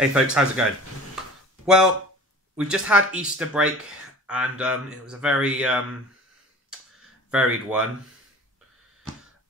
Hey folks, how's it going? Well, we've just had Easter break and um, it was a very um, varied one.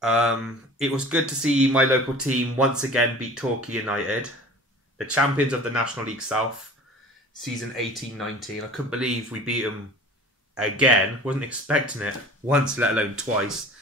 Um, it was good to see my local team once again beat Torquay United, the champions of the National League South, season 18-19. I couldn't believe we beat them again. Wasn't expecting it once, let alone twice.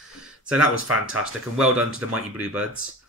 So that was fantastic, and well done to the mighty Bluebirds.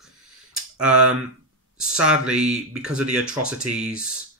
Um, sadly, because of the atrocities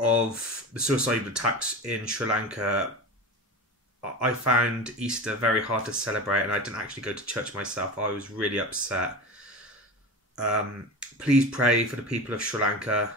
of the suicide attacks in Sri Lanka, I found Easter very hard to celebrate, and I didn't actually go to church myself. I was really upset. Um, please pray for the people of Sri Lanka,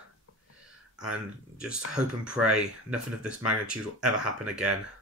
and just hope and pray nothing of this magnitude will ever happen again.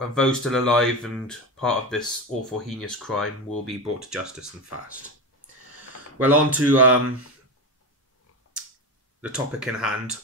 And those still alive and part of this awful, heinous crime will be brought to justice and fast. Well, on to um, the topic in hand.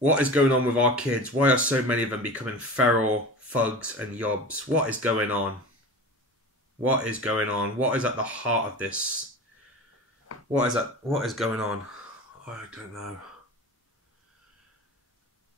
What is going on with our kids? Why are so many of them becoming feral thugs and yobs? What is going on? What is going on? What is at the heart of this? What is that? What is going on? I don't know.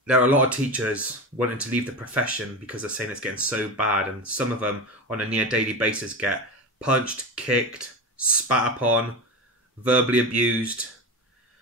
There are a lot of teachers wanting to leave the profession because they're saying it's getting so bad, and some of them on a near daily basis get punched, kicked, spat upon, verbally abused.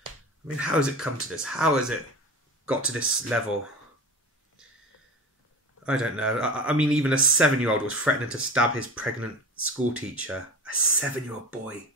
I mean, how has it come to this? How has it got to this level? I don't know. I, I mean, even a seven year old was threatening to stab his pregnant school teacher. A seven year old boy.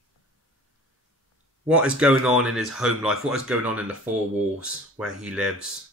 What is going on in his home life? What is going on in the four walls where he lives?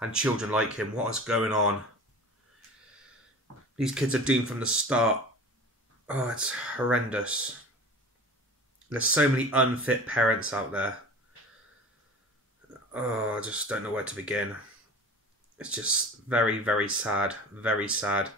And children like him, what is going on? These kids are doomed from the start. Oh, it's horrendous. There's so many unfit parents out there. Oh, I just don't know where to begin. It's just very, very sad. Very sad.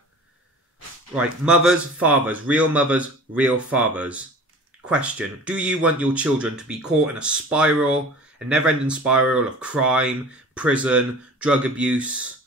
Right, mothers, fathers, real mothers, real fathers. Question Do you want your children to be caught in a spiral, a never ending spiral of crime, prison, drug abuse,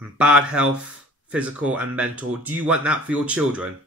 and bad health, physical and mental? Do you want that for your children?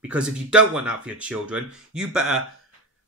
Because if you don't want that for your children, you better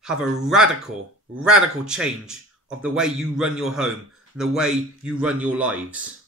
have a radical, radical change of the way you run your home, the way you run your lives.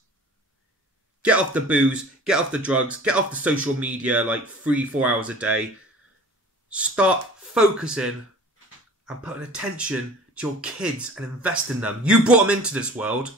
Get off the booze, get off the drugs, get off the social media like three, four hours a day. Start focusing and putting attention to your kids and invest in them. You brought them into this world.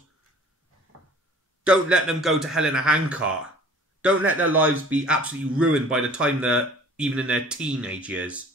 Don't let them go to hell in a handcart. Don't let their lives be absolutely ruined by the time they're even in their teenage years.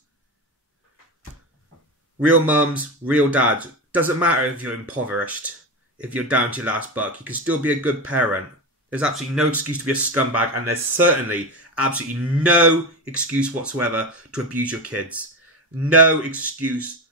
Real mums, real dads. Doesn't matter if you're impoverished, if you're down to your last buck, you can still be a good parent. There's absolutely no excuse to be a scumbag, and there's certainly absolutely no excuse whatsoever to abuse your kids. No excuse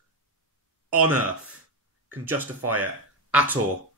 on earth can justify it at all.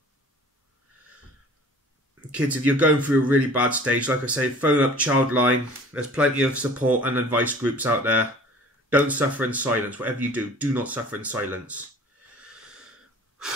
Kids, if you're going through a really bad stage, like I say, phone up Childline. There's plenty of support and advice groups out there. Don't suffer in silence. Whatever you do, do not suffer in silence.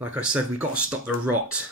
like I said, we've got to stop the rot.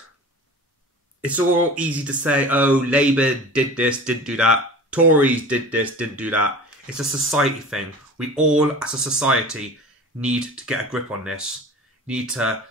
It's all easy to say, oh, Labour did this, didn't do that. Tories did this, didn't do that. It's a society thing. We all, as a society, need to get a grip on this. Need to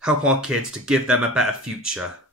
help our kids to give them a better future.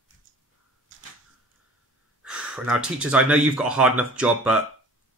Now, teachers, I know you've got a hard enough job, but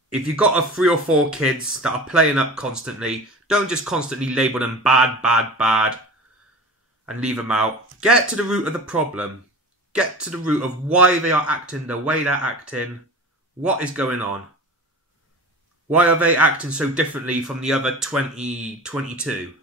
if you've got a three or four kids that are playing up constantly, don't just constantly label them bad, bad, bad and leave them out. Get to the root of the problem. Get to the root of why they are acting the way they're acting. What is going on? Why are they acting so differently from the other 20, 22?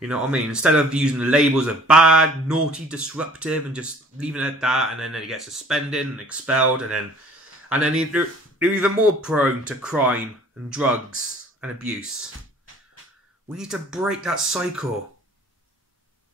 You know what I mean? Instead of using the labels of bad, naughty, disruptive, and just leaving it at that, and then they get suspended and expelled, and then and then they're, they're even more prone to crime and drugs and abuse. We need to break that cycle.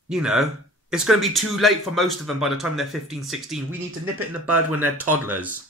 You know, it's going to be too late for most of them by the time they're 15, 16. We need to nip it in the bud when they're toddlers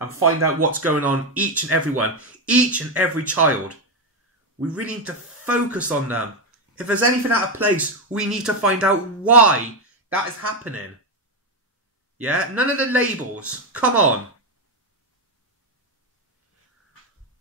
and find out what's going on, each and every one, each and every child. We really need to focus on them. If there's anything out of place, we need to find out why that is happening. Yeah? None of the labels. Come on.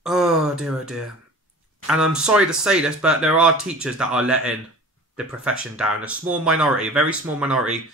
Oh dear, oh dear. And I'm sorry to say this, but there are teachers that are letting the profession down. A small minority, a very small minority,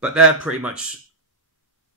but they're pretty much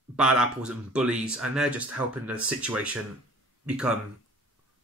bad apples and bullies, and they're just helping the situation become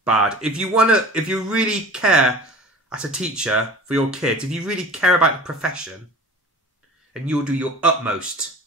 bad. If you want to, if you really care as a teacher for your kids, if you really care about the profession, and you'll do your utmost,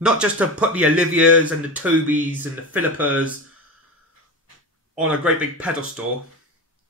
not just to put the Olivias and the Tobys and the Philippas on a great big pedestal.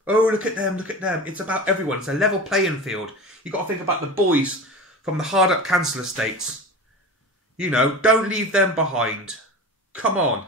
Oh, look at them, look at them. It's about everyone. It's a level playing field. You've got to think about the boys from the hard up council estates. You know, don't leave them behind. Come on.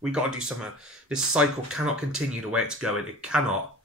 We got to do something. This cycle cannot continue the way it's going. It cannot.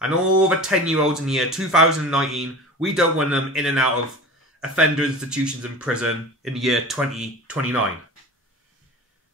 And all the 10 year olds in the year 2019, we don't want them in and out of offender institutions and prison in the year 2029.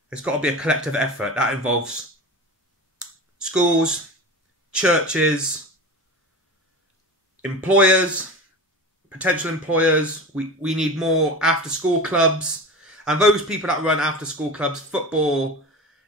There's got to be a collective effort that involves schools, churches, employers, potential employers. We, we need more after school clubs. And those people that run after school clubs, football,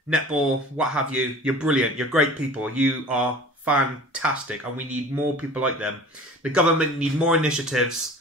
netball, what have you, you're brilliant. You're great people. You are fantastic. And we need more people like them. The government need more initiatives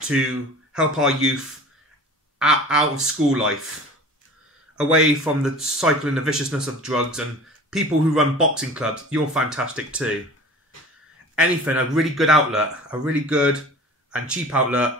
to help our youth out of school life away from the cycle and the viciousness of drugs and people who run boxing clubs, you're fantastic too. Anything, a really good outlet, a really good and cheap outlet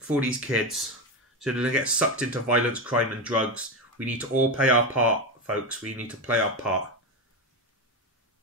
for these kids so they don't get sucked into violence, crime, and drugs. We need to all play our part, folks. We need to play our part.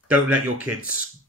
Don't let your kids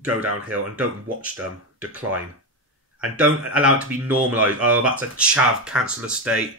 go downhill and don't watch them decline. And don't allow it to be normalised. Oh, that's a chav council estate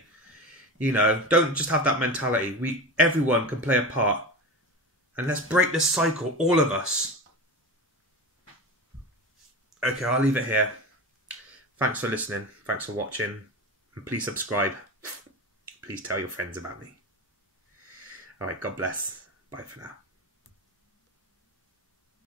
you know, don't just have that mentality. We everyone can play a part. And let's break this cycle, all of us. Okay, I'll leave it here. Thanks for listening. Thanks for watching. And please subscribe. Please tell your friends about me. All right, God bless. Bye for now.